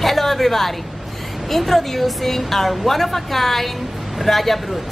Hello everybody. Introducing our one-of-a-kind Raya Brut.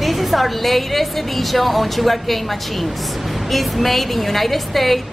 This is our latest edition on sugarcane machines. It's made in United States,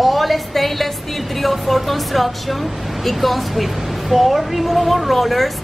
all stainless steel 304 construction. It comes with four removable rollers,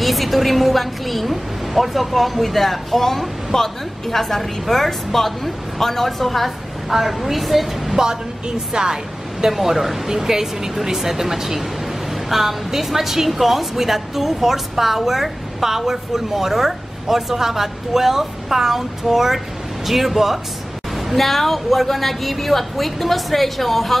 easy to remove and clean. Also come with the on button. It has a reverse button and also has a reset button inside the motor in case you need to reset the machine. Um, this machine comes with a 2 horsepower powerful motor. Also have a 12 pound torque gearbox. Now we're gonna give you a quick demonstration of how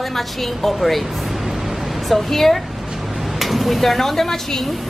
the machine operates. So here, we turn on the machine.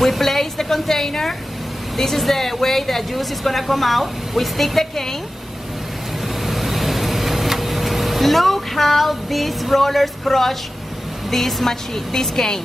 We place the container. This is the way the juice is gonna come out. We stick the cane. Look how these rollers crush this machine, this cane.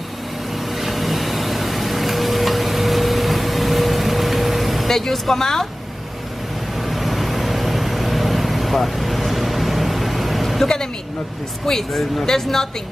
The juice come out. But Look at the meat. Nothing. Squeeze. There is nothing. There's nothing.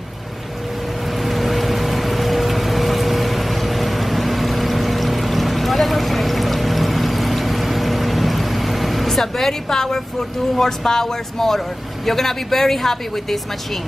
It's a very powerful 2 horsepower motor. You're gonna be very happy with this machine.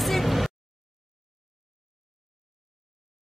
是